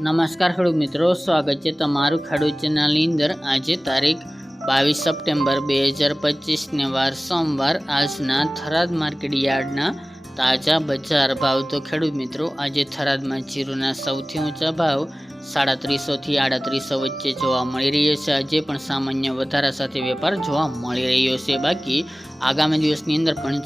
નમસ્કાર ખેડૂત મિત્રો, સ્વાગત છે તમારું ખેડૂત ચેનલની અંદર. આજે તારીખ બાવીસ સપ્ટેમ્બર બે હજાર પચીસને વાર સોમવાર, આજના થરાદ માર્કેટ યાર્ડના તાજા બજાર ભાવ. તો ખેડૂત મિત્રો, આજે થરાદમાં જીરુના સૌથી ઊંચા ભાવ સાડત્રીસોથી આડત્રીસો વચ્ચે જોવા મળી રહ્યો છે. આજે પણ સામાન્ય વધારા સાથે વેપાર જોવા મળી રહ્યો છે. બાકી આગામી દિવસની અંદર પણ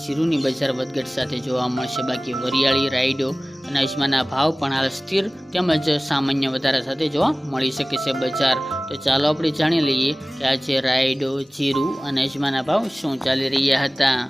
જીરુની બજાર વધઘટ સાથે જોવા મળશે. બાકી વરિયાળી, રાયડો અને અજમાના ભાવ પણ હાલ સ્થિર તેમજ સામાન્ય વધારા સાથે જોવા મળી શકે છે બજાર. તો ચાલો આપણે જાણી લઈએ કે આજે રાયડો, જીરું અને અજમાના ભાવ શું ચાલી રહ્યા હતા.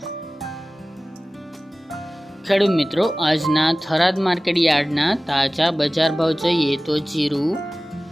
ખેડૂત મિત્રો, આજના થરાદ માર્કેટ યાર્ડના તાજા બજાર ભાવ જોઈએ તો જીરું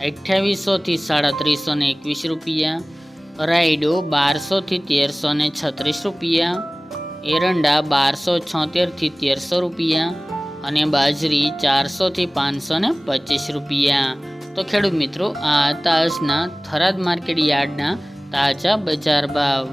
અઠ્યાવીસોથી સાડત્રીસો ને એકવીસ રૂપિયા, રાયડો બારસોથી તેરસો ને છત્રીસ રૂપિયા, એરંડા બારસો છોતેરથી તેરસો રૂપિયા અને બાજરી ચારસોથી પાંચસો ને પચીસ રૂપિયા. તો ખેડૂત મિત્રો, આ તાજના થરાદ માર્કેટ યાર્ડના તાજા બજાર ભાવ.